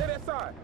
Stay that side.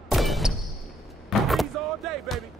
Freeze all day, baby.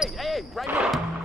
Hey, hey, right here.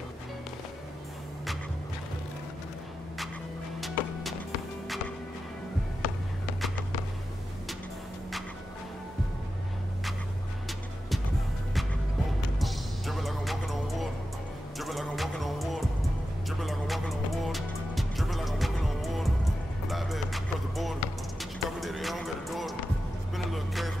daughter. It's been a little chaos.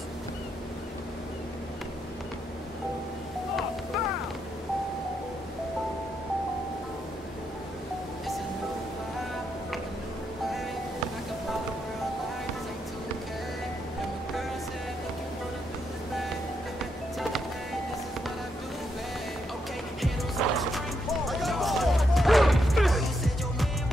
handles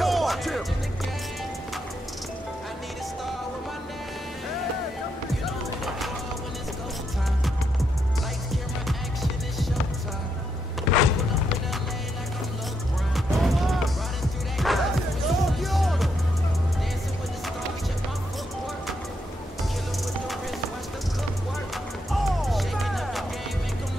more! Watch him!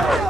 Hey!